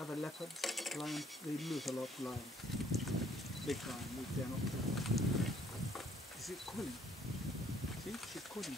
other leopards, lions, they lose a lot of lions. Big time if they're not Is it calling? See, she's calling.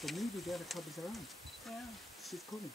So maybe the other cub is around. Yeah, She's calling.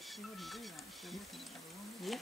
she wouldn't do that if looking at the other one. would Yeah.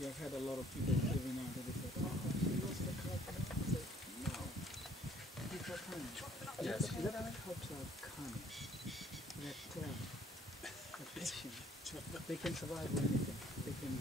Yeah, I've had a lot of people every now and then they say, oh, she lost the cub. I say, no. People are cunning. Yes. Leopard cubs are cunning. They're clever. They're patient. They can survive on anything. They can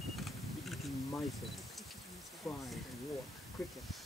be eating mice, fly, walk, crickets.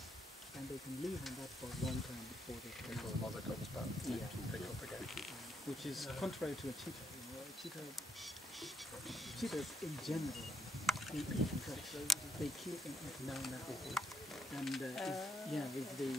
And they can live on that for a long time before they come Before out the mother comes back Yeah. to pick up again. which is contrary to a cheetah. You know, a cheetah, cheetahs in general, they eat drugs. They kill and eat now and then. And uh, if, yeah, if they,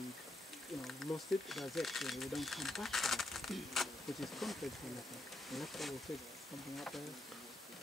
you know, lost it, that's it. So they don't come back to that, which is contrary to a leopard. A leopard will take something up there,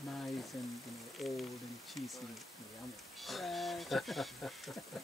nice and you know, old and cheesy and yummy. Right.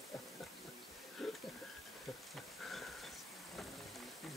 You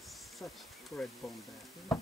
such great bond there.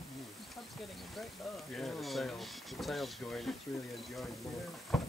Cub's getting a great bow. Yeah, the oh. tail's, the tail's going, it's really enjoying the walk.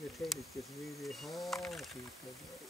The tail is just really happy. I-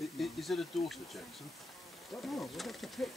i- Is it a daughter, Jackson? Don't know, we have to pick.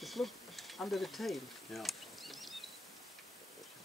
Just look under the tail. Yeah.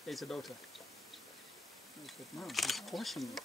It's a daughter. I said, no, he's squashing it.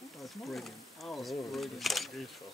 That was brilliant. Oh, that was oh, brilliant. Beautiful.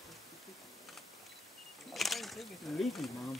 Not very big if it- Leave me, mum.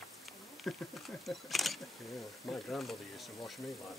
Yeah, my grandmother used to wash me like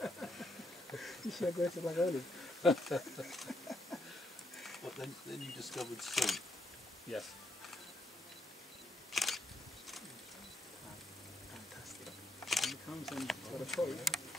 that. You should have grated like Oli. But then, then you discovered soap. Yes. Fantastic. And he comes and got a toy.